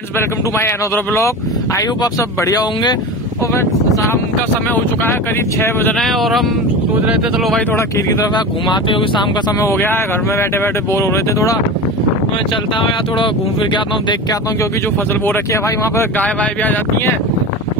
Welcome to my another blog I hope आप सब बढ़िया होंगे। और वह शाम का समय हो चुका है, करीब छह बज रहे हैं और हम सोच रहे थे, चलो भाई थोड़ा खीर की तरफ़ घुमाते हो शाम का समय हो गया है, घर में बैठे बैठे बोर हो रहे थे थोड़ा। तो मैं चलता हूँ यार थोड़ा घूम फिर के आता हूँ, देख के आता हूँ, क्योंकि जो फ़सल बो रखी है भाई, वहाँ पर गाय वाय भी आ जाती है।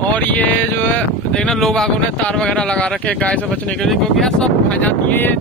और ये जो है, देखना लोग आगों ने तार वगैरह लगा रखे हैं गाय से बचने के लिए, क्योंकि यार सब खा जाती है ये।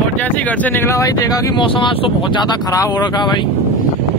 और जैसे ही घर से निकला भाई, देखा कि मौसम आज तो बहुत ज़्यादा खराब हो रखा है भाई।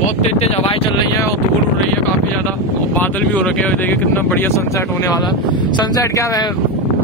बहुत तेज तेज हवाएँ चल रही है और धूल उड़ रही है काफ़ी ज़्यादा। और बादल भी हो रखे हैं। देखिए कितना बढ़िया सनसेट होने वाला है। सनसेट क्या है?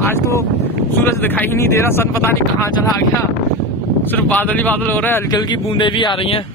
आज तो सूरज दिखाई ही नहीं दे रहा। सन पता नहीं कहाँ चला आ गया। सिर्फ़ बादल ही बादल हो रहे हैं। हल्की हल्की बूंदे भी आ रही हैं।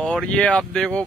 और ये आप देखो,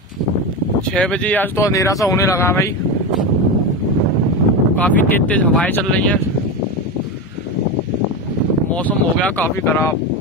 छह बजे आज तो अंधेरा सा होने लगा भाई। काफ़ी तेज तेज हवाएँ चल रही हैं। मौसम हो गया काफ़ी खराब।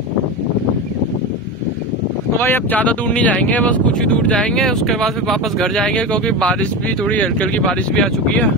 तो भाई, अब ज़्यादा दूर नहीं जाएँगे, बस कुछ ही दूर जाएँगे, उसके बाद फिर वापस घर जाएँगे, क्योंकि बारिश भी थोड़ी हल्की हल्की बारिश भी आ चुकी है।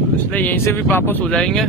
तो इसलिए यहीं से भी वापस हो जाएँगे।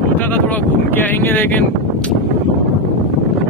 सोचा था थोड़ा घूम के आएँगे, लेकिन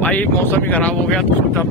भाई, मौसम ही खराब हो गया तो सोचा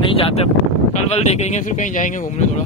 नहीं जाते। कल वल देखेंगे, फिर कहीं जाएँगे घूमने थोड़ा।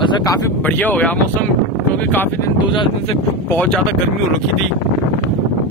वैसे काफ़ी बढ़िया हो गया मौसम, क्योंकि काफ़ी दिन, दो चार दिन से बहुत ज़्यादा गर्मी हो रखी थी।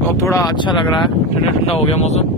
अब थोड़ा अच्छा लग रहा है। ठंडा ठंडा हो गया मौसम।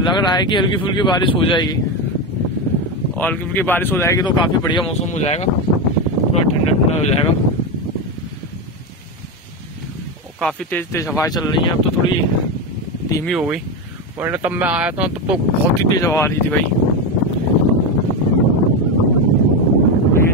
लग रहा है कि हल्की फुल्की बारिश हो जाएगी। और हल्की फुल्की बारिश हो जाएगी तो काफ़ी बढ़िया मौसम हो जाएगा। थोड़ा ठंडा ठंडा हो जाएगा। काफ़ी तेज तेज हवाएँ चल रही हैं। अब तो थोड़ी धीमी हो गई। वरना तब मैं आया था, तब तो बहुत ही तेज हवा आ रही थी भाई।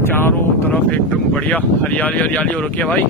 चारों तरफ़ एकदम बढ़िया हरियाली हरियाली हो रखी है भाई।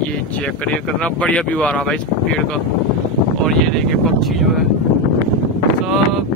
ये चेक करिए करना बढ़िया व्यू आ रहा भाई इस पेड़ का। और ये देखिए पक्षी जो है, सब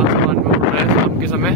आसमान में उड़ रहा है शाम के समय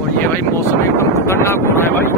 और ये भाई मौसम एकदम खतरनाक हो रहा है भाई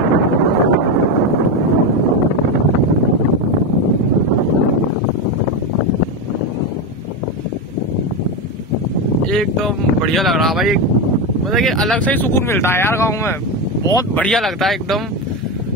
एकदम बढ़िया लग रहा है भाई। मतलब कि अलग से ही सुकून मिलता है यार गाँव में। बहुत बढ़िया लगता है एकदम।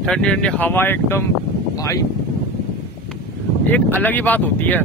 ठंडी ठंडी हवा एकदम, भाई। एक अलग ही बात होती है।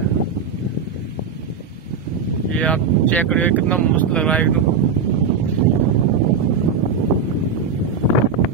ये आप चेक करिए, कितना मस्त लग रहा है एकदम।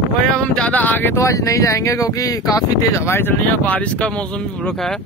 भाई, अब हम ज़्यादा आगे तो आज नहीं जाएँगे क्योंकि काफ़ी तेज हवाएँ चल रही है। बारिश का मौसम भी हो है।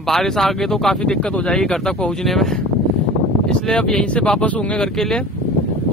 बारिश आगे तो काफ़ी दिक्कत हो जाएगी घर तक पहुँचने में। इसलिए अब यहीं से वापस होंगे घर के लिए।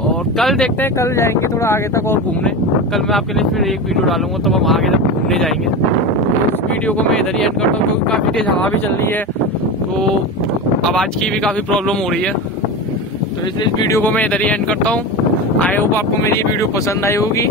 और कल देखते हैं, कल जाएँगे थोड़ा आगे तक और घूमने। कल मैं आपके लिए फिर एक वीडियो डालूँगा, तब हम आगे तक घूमने जाएँगे। तो उस वीडियो को मैं इधर ही एंड करता हूँ, क्योंकि काफ़ी तेज हवा भी चल रही है। तो आवाज़ की भी काफ़ी प्रॉब्लम हो रही है। तो इसलिए इस वीडियो को मैं इधर ही एंड करता हूँ। आई होप आपको मेरी वीडियो पसंद आई होगी।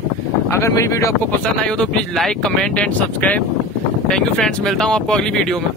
अगर मेरी वीडियो आपको पसंद आई हो तो please like comment and subscribe thank you friends मिलता हूँ आपको अगली वीडियो में।